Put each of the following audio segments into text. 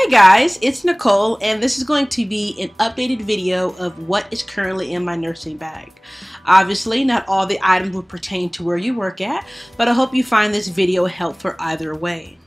Hey guys, it's Nacole and this is going to be an updated video of what is currently in my nursing bag. Obviously, not all the items will pertain to where you work at, but I hope you find this video helpful either way.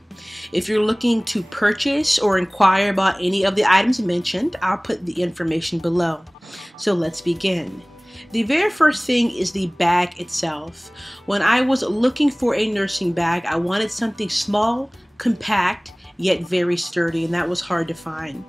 If you're looking to purchase or inquire about any of the items mentioned, I'll put the information below. So let's begin. The very first thing is the bag itself. When I was looking for a nursing bag, I wanted something small, compact, yet very sturdy, and that was hard to find.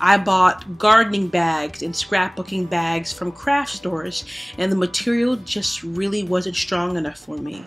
I bought gardening bags and scrapbooking bags from craft stores, and the material just really wasn't strong enough for me.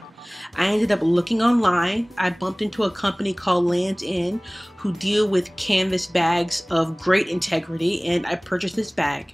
I ended up looking online. I bumped into a company called Lands End who deal with canvas bags of great integrity, and I purchased this bag.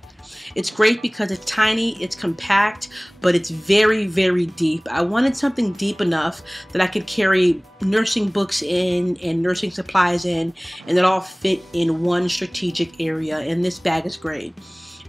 It's great because it's tiny, it's compact, but it's very, very deep. I wanted something deep enough that I could carry nursing books in and nursing supplies in, and it all fit in one strategic area, and this bag is great.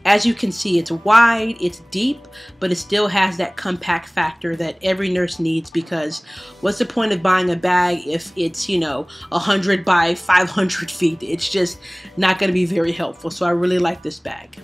As you can see, it's wide, it's deep, but it still has that compact factor that every nurse needs because what's the point of buying a bag if it's, you know, 100 by 500 feet? It's just not going to be very helpful. So I really like this bag.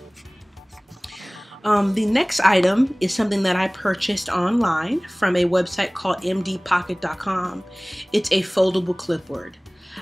Um, the next item is something that I purchased online from a website called mdpocket.com. It's a foldable clipboard.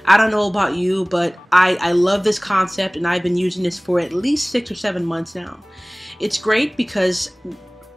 I don't know about you, but I, I love this concept and I've been using this for at least six or seven months now. It's great because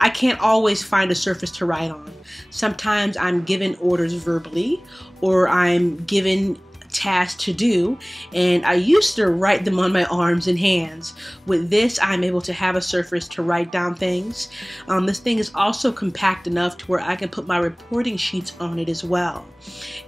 I can't always find a surface to write on. Sometimes I'm given orders verbally or I'm given tasks to do and I used to write them on my arms and hands. With this I'm able to have a surface to write down things. Um, this thing is also compact enough to where I can put my reporting sheets on it as well.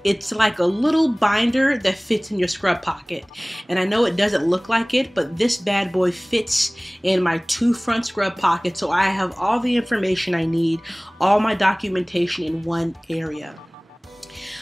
It's like a little binder that fits in your scrub pocket and I know it doesn't look like it but this bad boy fits in my two front scrub pockets so I have all the information I need, all my documentation in one area.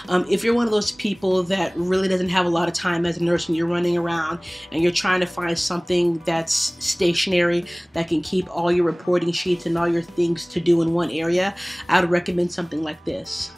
Um, if you're one of those people that really doesn't have a lot of time as a nurse and you're running around and you're trying to find something that's stationary that can keep all your reporting sheets and all your things to do in one area, I would recommend something like this.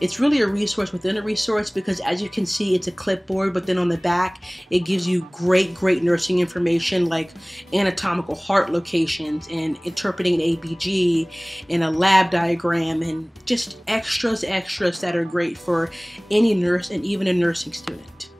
It's really a resource within a resource because as you can see, it's a clipboard, but then on the back, it gives you great, great nursing information like anatomical heart locations and interpreting an ABG and a lab diagram and just extras, extras that are great for any nurse and even a nursing student.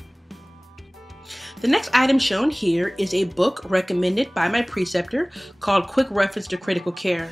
The next item shown here is a book recommended by my preceptor called Quick Reference to Critical Care.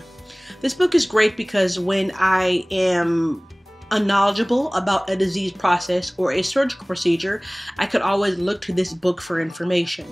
This book is great because when I am unknowledgeable about a disease process or a surgical procedure, I could always look to this book for information.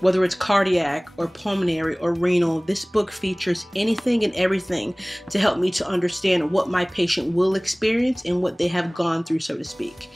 Whether it's cardiac or pulmonary or renal, this book features anything and everything to help me to understand what my patient will experience and what they have gone through, so to speak.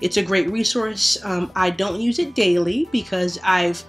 It's a great resource. Um, I don't use it daily because I've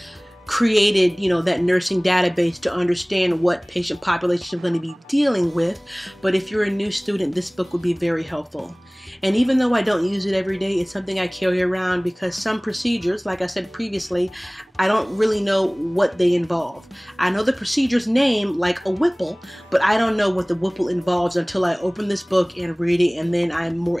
created, you know, that nursing database to understand what patient population you're going to be dealing with. But if you're a new student, this book would be very helpful. And even though I don't use it every day, it's something I carry around because some procedures, like I said previously, I don't really know what they involve. I know the procedure's name, like a Whipple, but I don't know what the Whipple involves until I open this book and read it, and then I'm more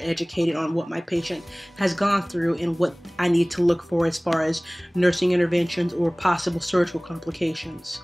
educated on what my patient has gone through and what I need to look for as far as nursing interventions or possible surgical complications.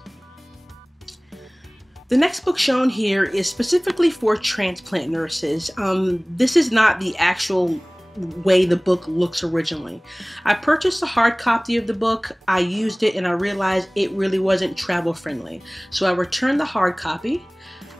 The next book shown here is specifically for transplant nurses. Um, this is not the actual way the book looks originally. I purchased a hard copy of the book, I used it, and I realized it really wasn't travel friendly. So I returned the hard copy.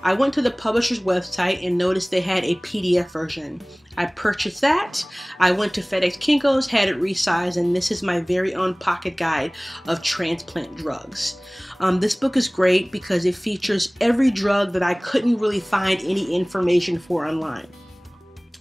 I went to the publisher's website and noticed they had a PDF version. I purchased that. I went to FedEx Kinko's, had it resized, and this is my very own pocket guide of transplant drugs. Um, this book is great because it features every drug that I couldn't really find any information for online.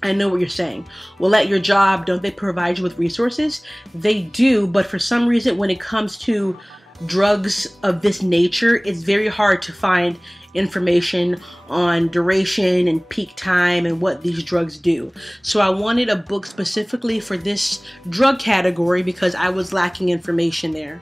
I know what you're saying. Well, at your job, don't they provide you with resources? They do, but for some reason, when it comes to drugs of this nature, it's very hard to find information on duration and peak time and what these drugs do. So I wanted a book specifically for this drug category because I was lacking information there.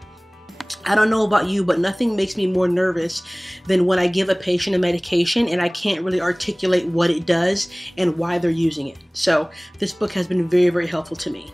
I don't know about you, but nothing makes me more nervous than when I give a patient a medication and I can't really articulate what it does and why they're using it. So this book has been very, very helpful to me.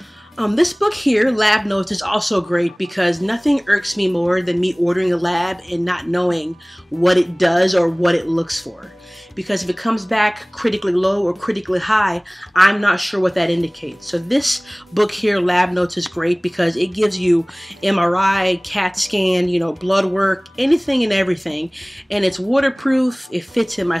Um, this book here, Lab Notes, is also great because nothing irks me more than me ordering a lab and not knowing what it does or what it looks for. Because if it comes back critically low or critically high, I'm not sure what that indicates. So this book here, Lab Notes, is great because it gives you MRI, CAT scan, you know, blood work, anything and everything. And it's waterproof, it fits in my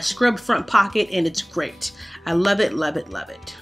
scrub front pocket, and it's great. I love it, love it, love it.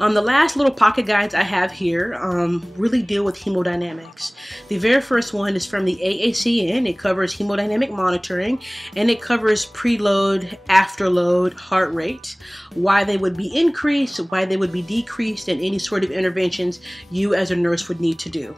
Um, the last little pocket guides I have here um, really deal with hemodynamics. The very first one is from the AACN. It covers hemodynamic monitoring and it covers preload, afterload, heart rate, why they would be increased, why they would be decreased, and any sort of interventions you as a nurse would need to do.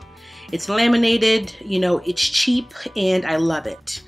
It's laminated, you know, it's cheap, and I love it.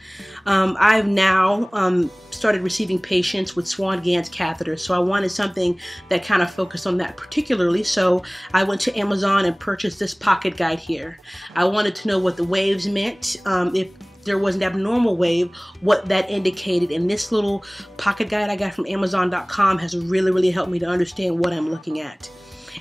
Um, I've now um, started receiving patients with Swan-Ganz catheters, so I wanted something that kind of focused on that particularly. So I went to Amazon and purchased this pocket guide here. I wanted to know what the waves meant, um, if there was an abnormal wave, what that indicated. And this little pocket guide I got from Amazon.com has really, really helped me to understand what I'm looking at.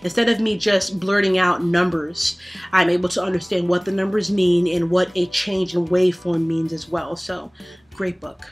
Instead of me just blurting out numbers, I'm able to understand what the numbers mean and what a change in waveform means as well. So, great book.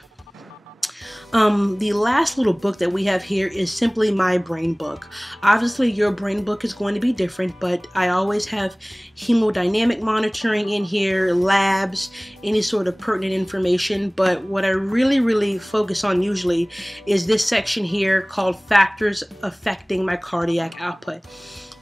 Um, the last little book that we have here is simply my brain book. Obviously, your brain book is going to be different, but I always have hemodynamic monitoring in here, labs, any sort of pertinent information. But what I really, really focus on usually is this section here called Factors Affecting My Cardiac Output.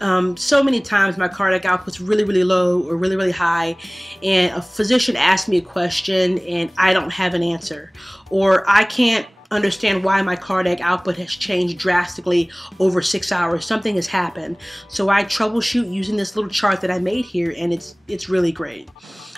Um, so many times my cardiac output's really, really low or really, really high, and a physician asks me a question and I don't have an answer, or I can't understand why my cardiac output has changed drastically over six hours. Something has happened. So I troubleshoot using this little chart that I made here and it's it's really great.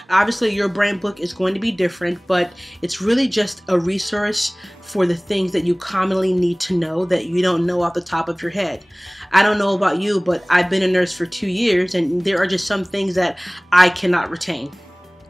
Obviously your brain book is going to be different, but it's really just a resource for the things that you commonly need to know that you don't know off the top of your head. I don't know about you, but I've been a nurse for two years and there are just some things that I cannot retain.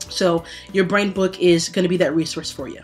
So your brain book is going to be that resource for you.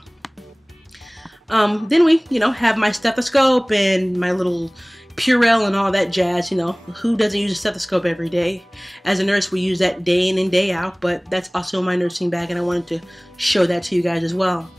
Um, then we, you know, have my stethoscope and my little Purell and all that jazz. You know, who doesn't use a stethoscope every day? As a nurse, we use that day in and day out, but that's also my nursing bag, and I wanted to show that to you guys as well.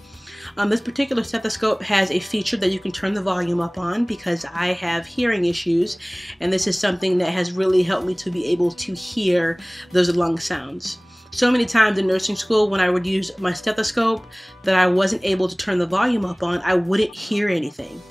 Um, this particular stethoscope has a feature that you can turn the volume up on because I have hearing issues, and this is something that has really helped me to be able to hear those lung sounds so many times in nursing school when I would use my stethoscope that I wasn't able to turn the volume up on, I wouldn't hear anything.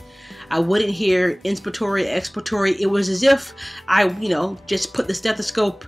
I wouldn't hear inspiratory, expiratory. It was as if I, you know, just put the stethoscope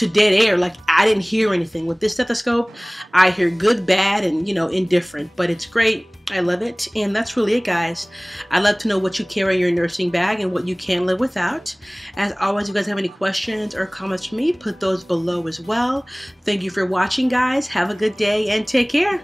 to dead air. Like I didn't hear anything. With this stethoscope, I hear good, bad, and you know, indifferent. But it's great. I love it. And that's really it, guys. I'd love to know what you carry in your nursing bag and what you can live without. As always, if you guys have any questions or comments for me, put those below as well. Thank you for watching, guys. Have a good day and take care.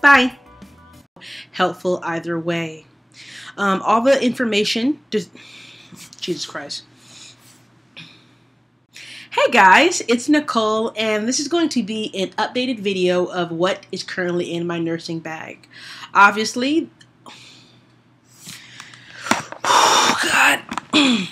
Bye. Helpful either way. Um, all the information, just, Jesus Christ. Hey guys, it's Nacole and this is going to be an updated video of what is currently in my nursing bag. Obviously, oh God.